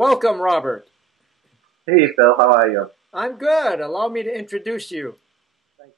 Welcome, Robert. Hey, Phil. How are you? I'm good. Allow me to introduce you. Thanks.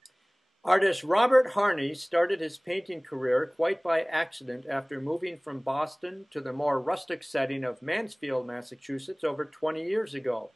Artist Robert Harney started his painting career quite by accident after moving from Boston to the more rustic setting of Mansfield, Massachusetts over 20 years ago.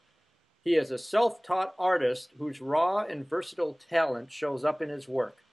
He is a self-taught artist whose raw and versatile talent shows up in his work.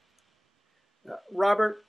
Uh, Robert,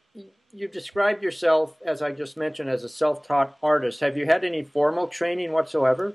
you described yourself, as I just mentioned, as a self-taught artist. Have you had any formal training whatsoever?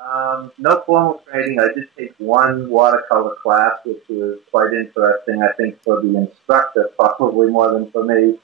Um, no formal training. I did take one watercolor class, which was quite interesting. I think for the instructor, probably more than for me.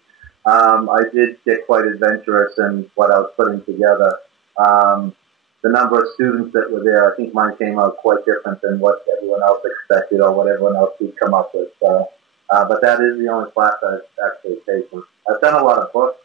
Um, I did get quite adventurous in what I was putting together. Um, the number of students that were there, I think mine came out quite different than what everyone else expected or what everyone else would come up with. So, uh, but that is the only class I've actually taken. I've done a lot of books.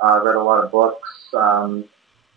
I've uh, read a lot of books, um,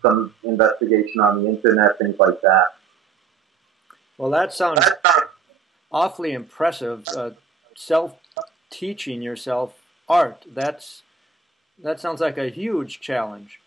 some investigation on the internet, things like that. Well, that sounds awfully impressive. Uh, self-teaching yourself art. That's that sounds like a huge challenge.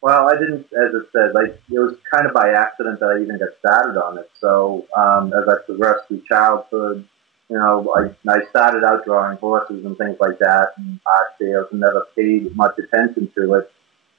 Well, I didn't, as I said, like it was kind of by accident that I even got started on it. So um, as I progressed through childhood, you know, I, I started out drawing horses and things like that, and art sales, and never paid much attention to it,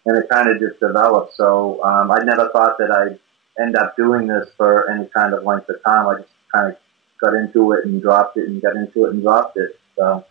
and it kind of just developed. So um, I never thought that I'd end up doing this for any kind of length of time. I just kind of got into it and dropped it, and got into it and dropped it. So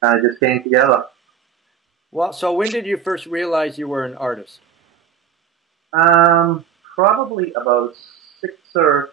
kind of just came together. Well, so when did you first realize you were an artist? Um, probably about six or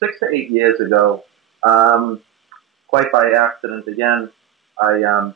six to eight years ago. Um, quite by accident again. I um,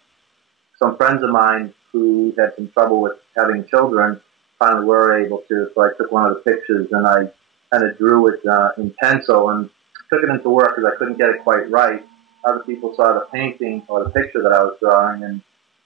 some friends of mine who had some trouble with having children finally were able to. So I took one of the pictures and I kind of drew it uh, in pencil and took it into work because I couldn't get it quite right. Other people saw the painting or the picture that I was drawing and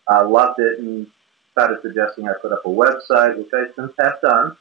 uh, loved it and started suggesting I put up a website, which I since have done,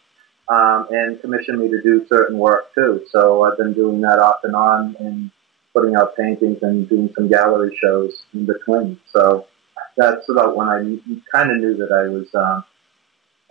um, and commissioned me to do certain work too. So I've been doing that off and on and putting out paintings and doing some gallery shows in between. So that's about when I kind of knew that I was,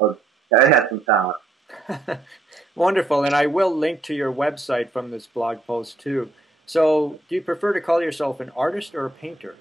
um, I had some talent. Wonderful, and I will link to your website from this blog post too. So, do you prefer to call yourself an artist or a painter?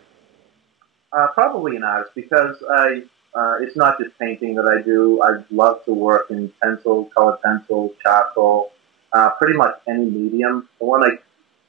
Uh, probably an artist because I uh, it's not just painting that I do. I love to work in pencil, colored pencil, charcoal, uh, pretty much any medium. The one I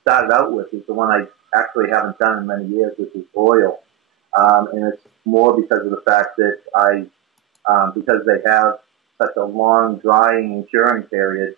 started out with is the one I actually haven't done in many years, which is oil. Um, and it's more because of the fact that I, um, because they have such a long drying and curing period,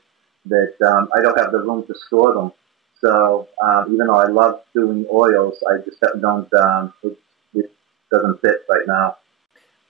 that um, I don't have the room to store them. So um, even though I love doing oils, I just don't. Um, it, it doesn't fit right now.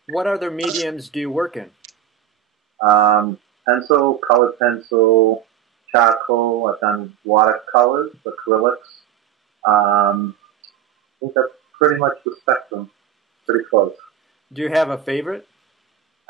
What other mediums do you work in? Um, pencil, colored pencil, charcoal. I've done watercolors, acrylics. Um, I think that's pretty much the spectrum. Pretty close. Do you have a favorite?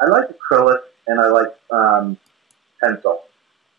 I like acrylic and I like um, pencil.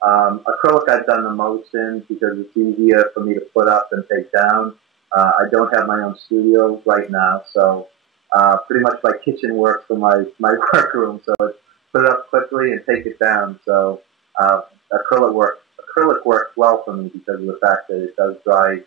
Um, acrylic I've done the most in because it's easier for me to put up and take down. Uh, I don't have my own studio right now, so uh, pretty much my kitchen works for my, my workroom. So it's put it up quickly and take it down. So uh, acrylic work acrylic works well for me because of the fact that it does dry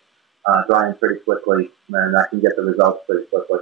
uh, drying pretty quickly, and I can get the results pretty quickly.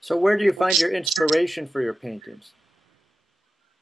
So where do you find your inspiration for your paintings?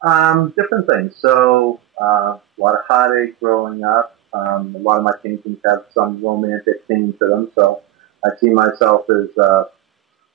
Um, different things. So uh, a lot of heartache growing up. Um, a lot of my paintings have some romantic theme to them. So I see myself as uh,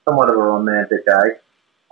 somewhat of a romantic guy.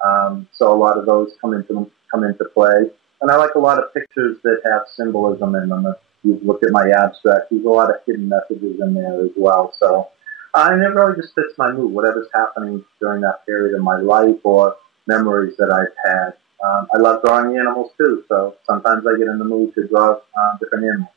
Um, so a lot of those come into come into play. And I like a lot of pictures that have symbolism in them. You've looked at my abstract, there's a lot of hidden messages in there as well. So uh, and it really just fits my mood, whatever's happening during that period in my life or memories that I've had. Um, I love drawing animals too, so sometimes I get in the mood to draw uh, different animals.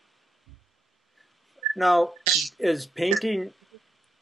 Now, is painting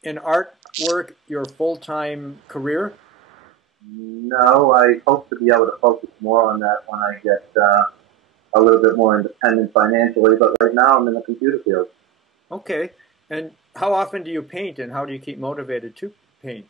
and artwork your full-time career? No, I hope to be able to focus more on that when I get uh, a little bit more independent financially. But right now, I'm in the computer field. Okay. And how often do you paint, and how do you keep motivated to paint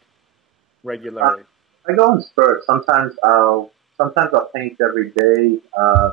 regularly? Uh, I go in spurts. Sometimes I'll sometimes I'll paint every day. Uh,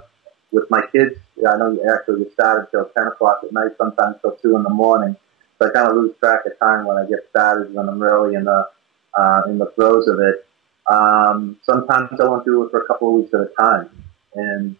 with my kids, I know you actually get started till 10 o'clock at night, sometimes till 2 in the morning. So I kind of lose track of time when I get started, when I'm really in the, uh, in the throes of it. Um, sometimes I won't do it for a couple of weeks at a time. And,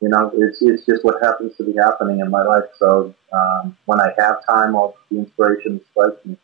you know, it's, it's just what happens to be happening in my life. So um, when I have time, all the inspiration strikes me.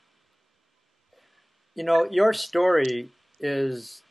You know, your story is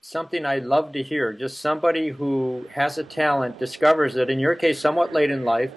something I love to hear. Just somebody who has a talent, discovers it, in your case, somewhat late in life,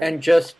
and just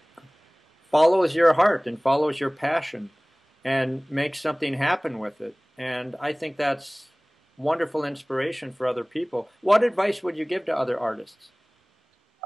follows your heart and follows your passion and makes something happen with it. And I think that's wonderful inspiration for other people. What advice would you give to other artists?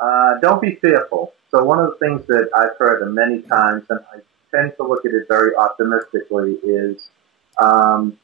Uh, don't be fearful. So one of the things that I've heard many times, and I tend to look at it very optimistically, is um,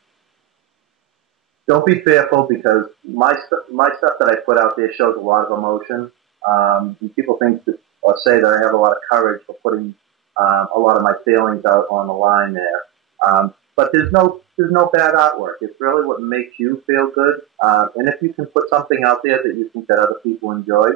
don't be fearful because my my stuff that I put out there shows a lot of emotion. Um, people think that, or say that I have a lot of courage for putting um, a lot of my feelings out on the line there. Um, but there's no there's no bad artwork. It's really what makes you feel good. Uh, and if you can put something out there that you think that other people enjoy,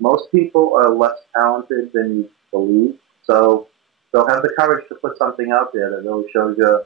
most people are less talented than you believe. So they'll have the courage to put something out there that really shows you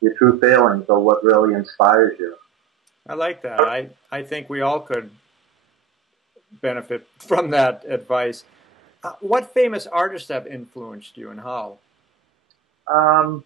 your true feelings or what really inspires you. I like that. I, I think we all could benefit from that advice. Uh, what famous artists have influenced you and how? Um,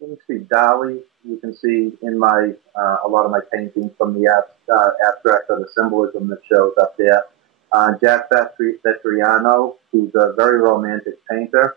let me see. Dali, you can see in my uh, a lot of my paintings from the uh, abstract or the symbolism that shows up there. Uh, Jack Vettriano, who's a very romantic painter.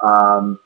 Um,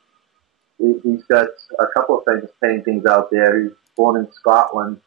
he, has got a couple of famous paintings out there. He's born in Scotland,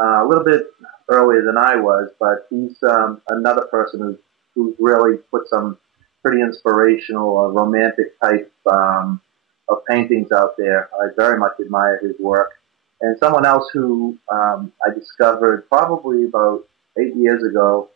uh, a little bit earlier than I was, but he's um, another person who's, who's really put some pretty inspirational, uh, romantic type um, of paintings out there. I very much admire his work. And someone else who um, I discovered probably about eight years ago,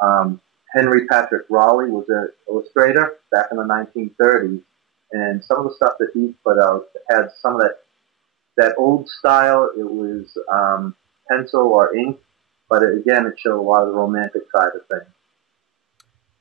um, Henry Patrick Raleigh was an illustrator back in the 1930s, and some of the stuff that he put out had some of that that old style. It was um, pencil or ink, but it, again, it showed a lot of the romantic side of things.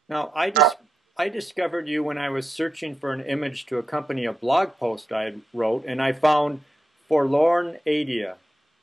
Now, I just I discovered you when I was searching for an image to accompany a blog post I wrote, and I found Forlorn Adia,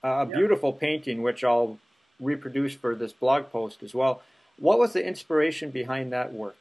a beautiful painting which I'll reproduce for this blog post as well. What was the inspiration behind that work?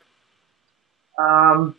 Um,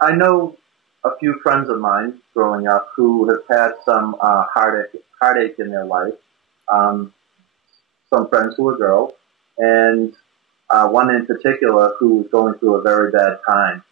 I know a few friends of mine growing up who have had some uh, heartache, heartache in their life. Um, some friends who were girls, and uh, one in particular who was going through a very bad time.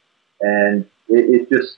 And it, it just,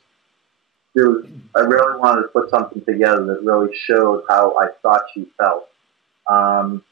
it was, I really wanted to put something together that really showed how I thought she felt. Um,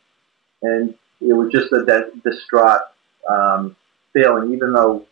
and it was just a de- distraught um, feeling, even though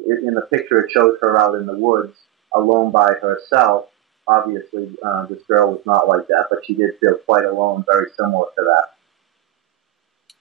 it, in the picture it shows her out in the woods alone by herself. Obviously, uh, this girl was not like that, but she did feel quite alone, very similar to that.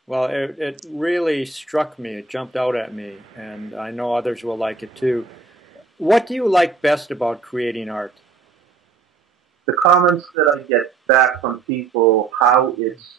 Well, it, it really struck me. It jumped out at me, and I know others will like it too. What do you like best about creating art? The comments that I get back from people, how it's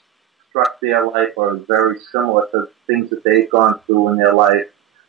struck their life are very similar to things that they've gone through in their life,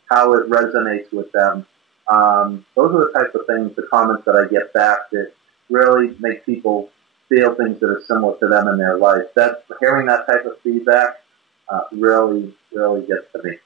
how it resonates with them. Um, those are the types of things, the comments that I get back that really make people feel things that are similar to them in their life. That hearing that type of feedback uh, really, really gets to me.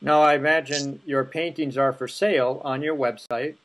Now, I imagine your paintings are for sale on your website.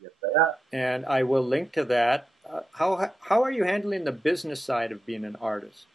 Yes, they are. And I will link to that. Uh, how how are you handling the business side of being an artist?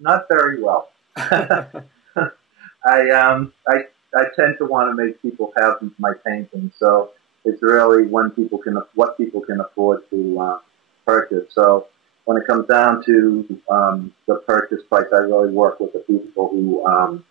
Not very well. I um I I tend to want to make people have my paintings, so it's really when people can what people can afford to uh, purchase. So when it comes down to um, the purchase price, I really work with the people who, um,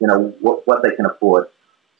you know, what, what they can afford.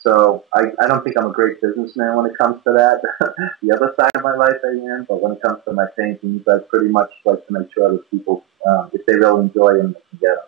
So I, I don't think I'm a great businessman when it comes to that. the other side of my life I am, but when it comes to my paintings, I pretty much like to make sure that people, um, if they really enjoy them, they can get them.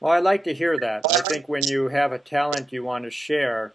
Well, I like to hear that. I think when you have a talent you want to share,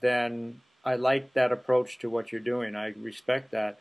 then I like that approach to what you're doing. I respect that.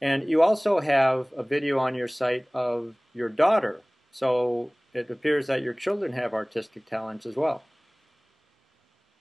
And you also have a video on your site of your daughter. So it appears that your children have artistic talents as well.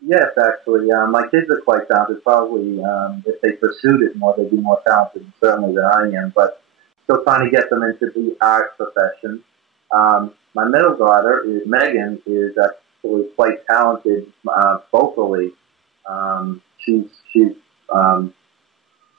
yes, actually. Um, my kids are quite talented. Probably um, if they pursued it more, they'd be more talented certainly than I am. But still trying to get them into the art profession. Um, my middle daughter is Megan is actually quite talented uh, vocally. Um, she's she's um,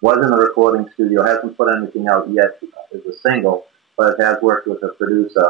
was in a recording studio, hasn't put anything out yet as a single, but has worked with a producer.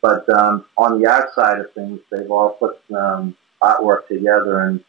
But um, on the art side of things, they've all put um, artwork together, and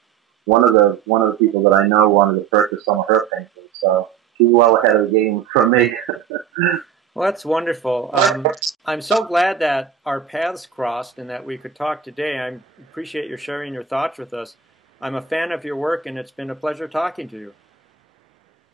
one of the one of the people that I know wanted to purchase some of her paintings, so she's well ahead of the game for me. well, that's wonderful. Um, I'm so glad that our paths crossed and that we could talk today. I appreciate your sharing your thoughts with us. I'm a fan of your work, and it's been a pleasure talking to you.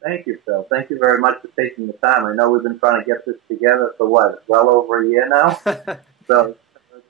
Thank you, Phil. Thank you very much for taking the time. I know we've been trying to get this together for what, well over a year now. so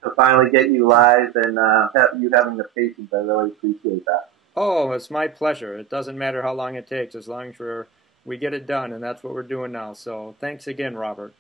to finally get you live and uh, have you having the patience, I really appreciate that. Oh, it's my pleasure. It doesn't matter how long it takes, as long as we're, we get it done, and that's what we're doing now. So thanks again, Robert.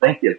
Thank you.